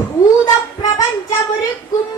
ഭൂതപ്രപഞ്ചമൊരുക്കും.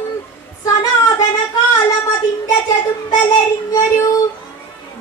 സനാതന കാലം അതിന്റെ ചെതുമ്പലെരിഞ്ഞൊരു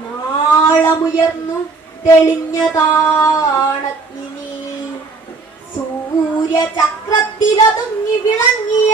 നാളമുയർന്നു തെളിഞ്ഞതാണഗ്നി സൂര്യചക്രത്തിലൊതുങ്ങി വിളങ്ങിയ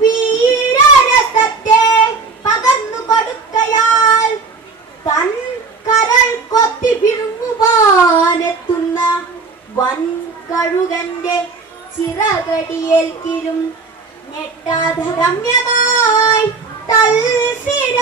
വീരരസത്തെ പകർന്നു കൊടുക്കയാൽ തൻ കരൾ കൊത്തി വിഴുങ്ങുവാനെത്തുന്ന വൻ കഴുകന്റെ ചിറകടിയേൽക്കിലും ഞെട്ടാതെ രമ്യമായി തൽസിര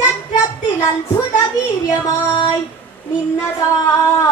ചക്രത്തിൽ അത്ഭുത വീര്യമായി നിന്നതാണത്തിനി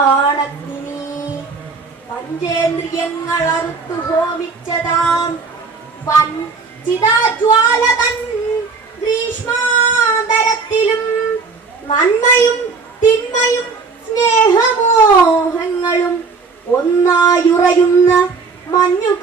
പഞ്ചേന്ദ്രിയങ്ങൾ അറുത്തു ഹോമിച്ചതാം ചിതാജ്വാല തൻ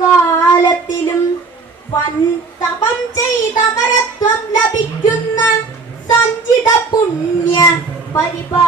മഞ്ഞുകാലത്തിലും വൻ തപം ചെയ്ത പരത്വം ലഭിക്കുന്ന സഞ്ചിത പുണ്യ പരിപാകമഗ്നി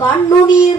കണ്ണുനീർ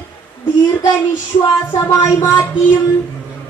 ദീർഘനിശ്വാസമായി മാറ്റിയും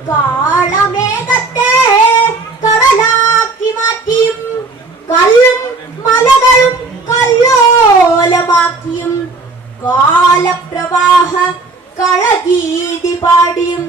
കാളമേഘത്തെ കടലാക്കി മാറ്റിയും കല്ലും മലകളും കല്ലോലമാക്കിയും കാലപ്രവാഹ കളഗീതി പാടിയും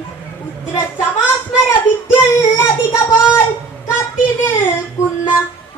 ഉദ്ര സമാസ്മര വിദ്യല്ലധിക പോൽ കത്തി നിൽക്കുന്ന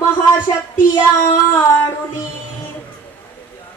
മഹാശക്തിയാണു നീ.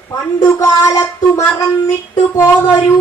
പണ്ടുകാലത്തു മറന്നിട്ടു പോന്നൊരു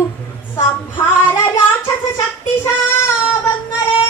സംഹാര രാക്ഷസ ശക്തി ശാപങ്ങളെ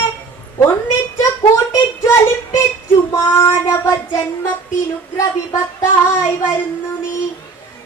ഒന്നിച്ചു കൂട്ടിജ്വലിപ്പിച്ചു മാനവ ജന്മത്തിനുഗ്ര വിപത്തായി വരുന്നു നീ.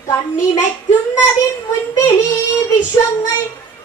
കണ്ണിമയ്ക്കുന്നതിൻ മുൻപിൽ ഈ വിശ്വങ്ങൾ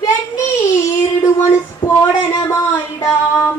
വെണ്ണീരിടുമണു സ്ഫോടനമായിടാം.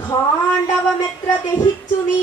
ഗാണ്ഡവം എത്ര ദഹിച്ചു നീ?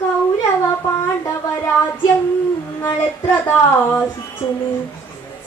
കൗരവ പാണ്ഡവ രാജ്യങ്ങൾ എത്ര ദാഹിച്ചു നീ?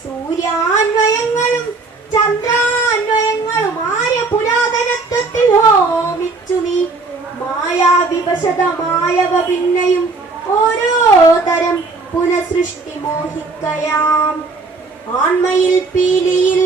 സൂര്യാന്വയങ്ങളും ചന്ദ്രാന്വയങ്ങളും ആര്യ പുരാതനത്വത്തിൽ ഹോമിച്ചു നീ. മായാവിവശതമായവ പിന്നെയും ഓരോ തരം പുനഃസൃഷ്ടി മോഹിക്കയാം. ആൺമയിൽ പീലിയിൽ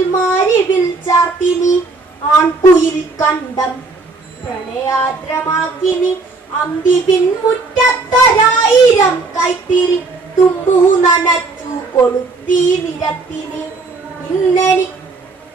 മാരിവിൽ ചാർത്തി നീ ആൺകുയിൽ കണ്ടം. പ്രണയാദ്രമാക്കിനി അന്തിപിൻ മുറ്റത്തൊരായിരം കൈത്തിരി തുമ്പു നനച്ചു കൊളുത്തി നിരത്തിനി. ഇന്നെനി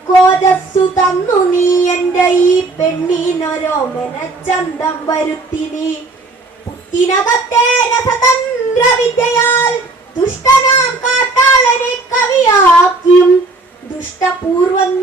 കോജസ്സു തന്നു നീ എന്റെ ഈ പെണ്ണിനൊരോമന ചന്തം വരുത്തിനി. പുത്തിനകത്തെ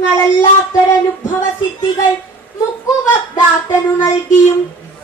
ദുഷ്ടപൂർവങ്ങളല്ലാത്തൊരനുഭവ സിദ്ധികൾ മുക്കുവക്താത്തനു നൽകിയും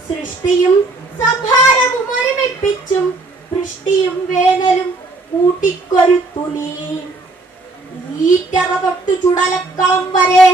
സൃഷ്ടിയും സംഹാരവും ഒരുമിപ്പിച്ചും വൃഷ്ടിയും വേനലും കൂട്ടിക്കൊരുത്തു നീ ഈറ്ററ തൊട്ടു ചുടലക്കളം വരെ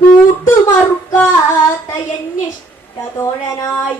കൂട്ടുമറുക്കാത്ത എന്നിഷ്ടതോഴനായി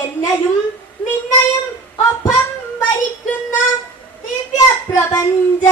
എന്നെയും നിന്നെയും ഒപ്പം ഭരിക്കുന്ന ദിവ്യ പ്രപഞ്ച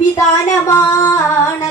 വിധാനമായി